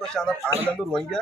তো আমার আনন্দ রোহিঙ্গা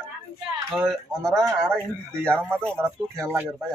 ওনারা আর ইন দিতে আর মাঝে ওনারা তো খেয়াল লাগে ভাই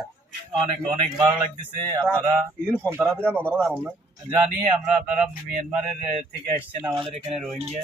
অনেক অনেক ভালো লাগতেছে আপনারা ইন ফোনতারা ওনারা জানেন না। জানি আমরা আপনারা মিয়ানমারের থেকে আসছেন আমাদের এখানে রোহিঙ্গা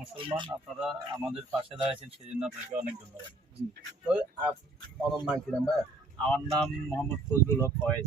মুসলমান আপনারা আমাদের পাশে দাঁড়াচ্ছেন সেজন্য আপনাকে অনেক ধন্যবাদ। তো ওনার নাম কি নাম ভাই আমার নাম মোহাম্মদ ফজলুল হক ফয়েজ।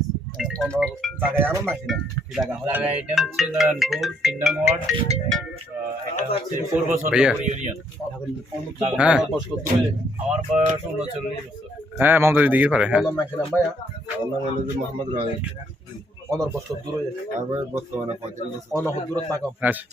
জায়গায় আনার নাকি না কি জায়গা জায়গা এটা হচ্ছে নয়নপুর তিন নং ওয়ার্ড। হ্যাঁ। হ্যাঁ মমতা দিদির পারে হ্যাঁ। মোহাম্মদ হয়ে অনেক আচ্ছা।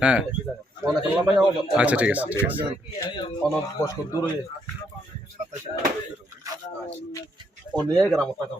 হ্যাঁ। অনেক আচ্ছা ঠিক আছে ঠিক আছে। অনেক হয়ে অনেক গ্রাম থাকো।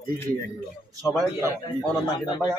সবাই গ্রাম। ওনার নাকি নাম ভাইয়া।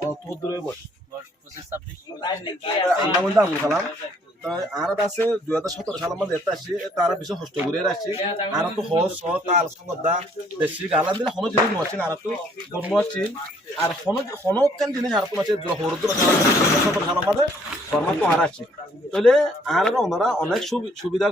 ও তো দূরে বস। বেশি হস্ত ঘুরে আসছি আর তো হস হ তাল সঙ্গদা বেশি গালান দিলে হনো জিনিস মারছেন আর তো আর আছে আর ওনারা অনেক সুবি- সুবিধা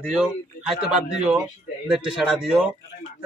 দিও বাদ দিও নেটে সেড়া দিও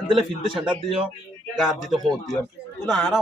দিলে ফিল্ডে সেন্টার দিও গাছ দিতে হোদ দিও কিন্তু আর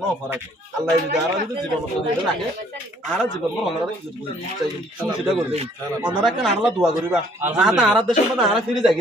ন ফরাক আল্লাহ যদি আর যদি জীবন দিয়ে রাখে আর জীবন ওনারা সুবিধা করে দেয় কেন আল্লাহ দোয়া করিবা? আর আর আর ফিরে যাই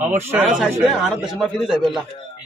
অবশ্যই আর ফিরে আল্লাহ।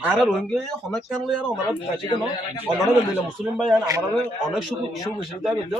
আর রোহিঙ্গা অনেক কেন লই আর ওনারা কাছে কেন? ওনারা দিলে মুসলিম ভাই আর আমার অনেক সুবিধা করছ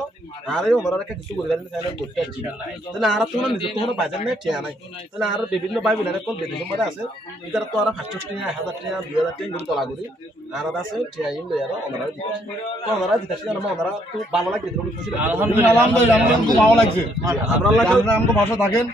আর ওনারা একটা কিছু করে দেন তাহলে করতে পারছি। তাহলে আর তোমার নিজের কোনো বাজার নেই ঠিয়া নাই। তাহলে আর বিভিন্ন ভাই বোনের কল বিদেশের মধ্যে আছে এটার তো আর পাঁচশো টাকা এক হাজার টাকা দুই হাজার টাকা করে তোলা করি আর আছে ঠিয়া ইন লই আর ওনারা দিতে তো ওনারা দিতে আসলে আমরা ওনারা তো ভালো লাগে খুশি আলহামদুলিল্লাহ। আমাদের খুব ভালো লাগছে। আমরা আল্লাহ ভাষা থাকেন।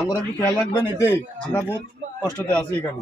আমরা একটু খেয়াল রাখবেন এতেই। আমরা বহুত কষ্টতে আছি এখানে।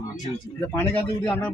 যে পানি কাজে উঠে আমরা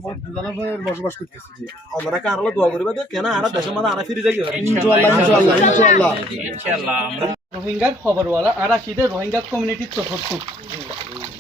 বসবাস করতেছি। ওনারা কার দোয়া করিবা যে কেন আরা দেশের মধ্যে আরা ফিরে যাই ইনশাআল্লাহ ইনশাআল্লাহ ইনশাআল্লাহ। ইনশাআল্লাহ। আমরা রোহিঙ্গার খবরওয়ালা আরা সিদে রোহিঙ্গা কমিউনিটির তরফ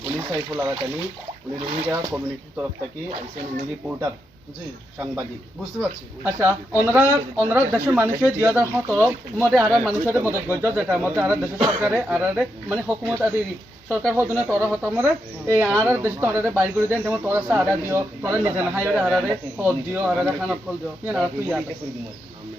উনি সাইফুল আলাকানি উনি রোহিঙ্গা কমিউনিটির তরফ থেকে আইসেন উনি রিপোর্টার জি। সাংবাদিক। বুঝতে পারছি। আচ্ছা ওনারা ওনারা দেশের মানুষের দুই হাজার সতেরো মধ্যে আর মানুষের মদত করছে যেটার মধ্যে আর দেশের সরকারে আর মানে হকুমত আদি সরকার হতনে তোরা হতমরে এই আর দেশ তোরারে বাইর করে দেন তেমন তোরা সারা দিও তোরা নিজে না হাইরে ফল দিও আরারে খানা ফল দিও আর তুই ইয়াদ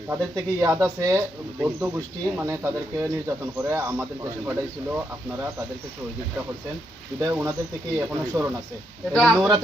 তাদের থেকে ইয়াদ আছে বৌদ্ধ গোষ্ঠী মানে তাদেরকে নির্যাতন করে আমাদের দেশে পাঠাইছিল আপনারা তাদেরকে সহযোগিতা করছেন। বিদায় ওনাদের থেকে এখনও স্মরণ আছে। এটা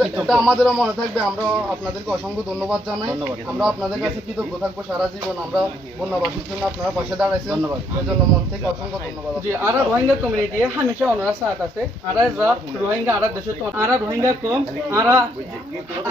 এজন্য আমাদেরও মনে থাকবে আমরা আপনাদেরকে অসংখ্য ধন্যবাদ জানাই। ধন্যবাদ। আমরা আপনাদের কাছে কৃতজ্ঞ থাকব সারা জীবন আমরা বন্যাবাসীর জন্য আপনারা পাশে দাঁড়াইছেন। ধন্যবাদ। এর জন্য মন থেকে অসংখ্য ধন্যবাদ। জি আর রোহিঙ্গা কমিউনিটি হামেশা ওনারা সাথ আছে। আর যা রোহিঙ্গা আর দেশে তো আর রোহিঙ্গা কম আর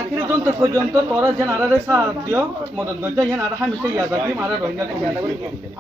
আখিরি যন্ত পর্যন্ত তোরা যেন সাথ দিও মদত করছে যেন আর হামেশা ইয়াদ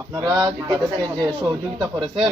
আপনারা তাদেরকে যে সহযোগিতা করেছেন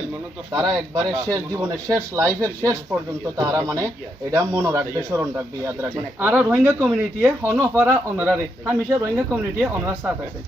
তারা একবারে শেষ জীবনের শেষ লাইফের শেষ পর্যন্ত তারা মানে এটা মনে রাখবে স্মরণ রাখবে ইয়াদ রাখবে। আর রোহিঙ্গা কমিউনিটি হন আমি অনারারে। হামেশা রোহিঙ্গা কমিউনিটি অনারা সাথ আছে।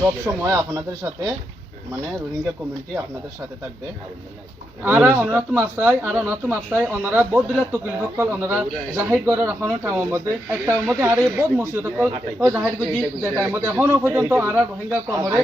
সব সময় আপনাদের সাথে মানে রোহিঙ্গা কমিউনিটি আপনাদের সাথে থাকবে। আর অনারা তো মাসাই আর অনারা মাসাই অনারা বহুত দিলা তকিল সকল অনারা জাহির গড়ের এখনও টাইমের মধ্যে এক টাইমের মধ্যে আর এই বহুত মসজিদ সকল ও জাহির গুজি যে টাইমের মধ্যে এখনও পর্যন্ত আর রোহিঙ্গা কমরে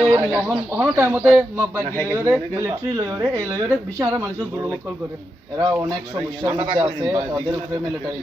এই এখনও টাইমের মধ্যে মোবাইল লয়রে মিলিটারি লয়রে এই লয়রে বেশি আর মানুষের জুলুম সকল করে। এরা অনেক সমস্যার মধ্যে আছে ওদের উপরে মিলিটারি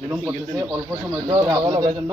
জুলুম করতেছে অল্প সময়ের ভিতরে আপনাদের জন্য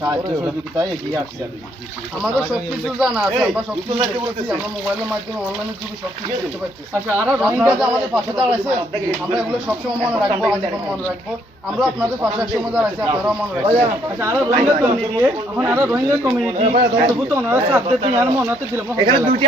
সাহায্য সহযোগিতায় এগিয়ে আসছে। আমাদের সবকিছু জানা আছে আমরা সবকিছু আমরা মোবাইলের মাধ্যমে অনলাইনের যুগে সবকিছু দেখতে পাচ্ছি। আচ্ছা আর আপনারা আমাদের পাশে দাঁড়াইছে। আমরা এগুলো সবসময় মনে রাখব আজীবন মনে রাখব। আমরা আপনাদের পাশে একসময় দাঁড়াইছি আপনারাও মনে রাখবেন। আচ্ছা আর রোহিঙ্গা কমিউনিটি এখন আর রোহিঙ্গা কমিউনিটি তবু ওনারা সাথ দিতে আর মনে দিলাম এখানে দুইটা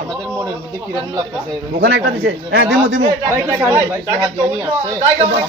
আপনাদের মনের মধ্যে কীরকম লাগতেছে? ওখানে একটা দিছে। হ্যাঁ দিমু দিমু।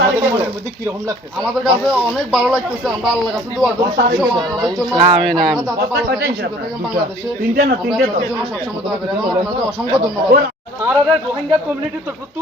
আমাদের মনের মধ্যে কীরকম লাগতেছে? আমাদের কাছে অনেক ভালো লাগতেছে আমরা আল্লাহর কাছে দোয়া করি আপনাদের জন্য থাকেন, সুস্থ থাকেন সবসময় অসংখ্য ধন্যবাদ। আর রোহিঙ্গা কমিউনিটি তো শুধু।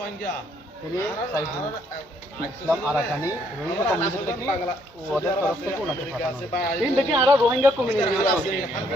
রোহিঙ্গা। তিনি সাইফুল ইসলাম আরাকানি রোহিঙ্গা কমিউনিটি থেকে ওদের তরফ থেকে ওনাকে পাঠানো হয়েছে। এই দেখি আরা রোহিঙ্গা কমিউনিটি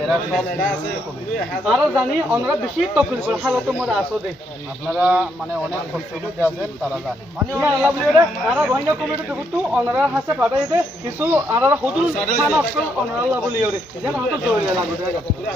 এরা সব রোহিঙ্গা community। আরা জানি ওনারা বেশি তকলিফ করে। হালত মরে আসো দে আপনারা মানে অনেক মধ্যে আছেন তারা জানে। ইয়া আল্লাহ বলি রে আরা রোহিঙ্গা কমিউনিটি দেখতো ওনারা হাসে পাঠাই দে। কিছু আরা হুদুল খান আফসল ওনারা আল্লাহ বলি রে যেন হয়তো জরুরি লাগবে মানে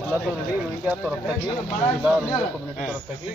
জেলা জরুরি রোহিঙ্গা তরফ থেকে জেলা রোহিঙ্গা কমিউনিটির তরফ থেকে।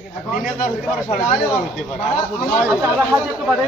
আচ্ছা আরা হাজে মানে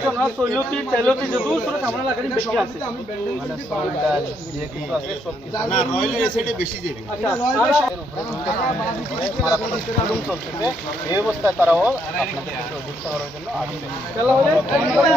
আচ্ছা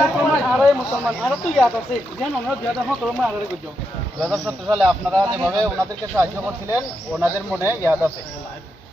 মুসলমান আরে মুসলমান আরা তো ইয়াদ আছে যেন সালে আপনারা যেভাবে ওনাদেরকে সাহায্য করছিলেন ওনাদের মনে ইয়াদ আছে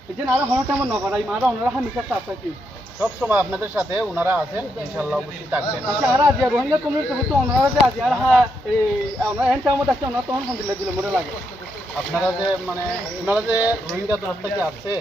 এই যে আরা হনটা আমার নকরাই মারা ওনারা হামিশা চাপা কি সব সময় আপনাদের সাথে ওনারা আছেন ইনশাল্লাহ অবশ্যই থাকবেন। আচ্ছা আর রোহিঙ্গা কমিউনিটি হতো ওনারা যে আজ আর হা ওনারা এন টাইমত আছে ওনারা তখন হন্দিলে দিলে মনে লাগে। আপনারা যে মানে ওনারা যে রোহিঙ্গা তরফ থেকে আসছে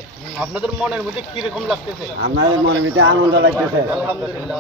আপনাদের মনের মধ্যে কীরকম লাগতেছে? আমার মনের ভিতরে আনন্দ লাগতেছে। আলহামদুলিল্লাহ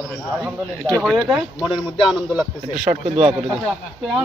হয়ে মনের মধ্যে আনন্দ লাগতেছে। আচ্ছা তো এখন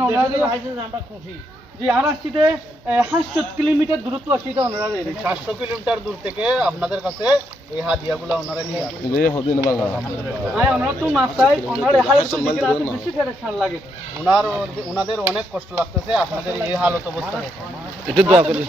ওনারা যে জি আর আসছি যে হাঁসশো কিলোমিটার দূরত্ব আসছি এটা ওনারা সাতশো কিলোমিটার দূর থেকে আপনাদের কাছে এই হাদিয়াগুলো ওনারা নিয়ে ওনারা তো ওনারা বেশি লাগে। ওনার ওনাদের অনেক কষ্ট লাগতেছে আপনাদের এই হালত অবস্থা একটু দোয়া করে।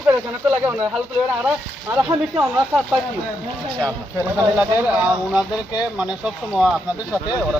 তো লাগে ওনারা হাল তুলে আর আর হামিশা ওনারা সাথ পাই ফেরেশানি লাগে ওনাদেরকে মানে সব সময় আপনাদের সাথে ওরা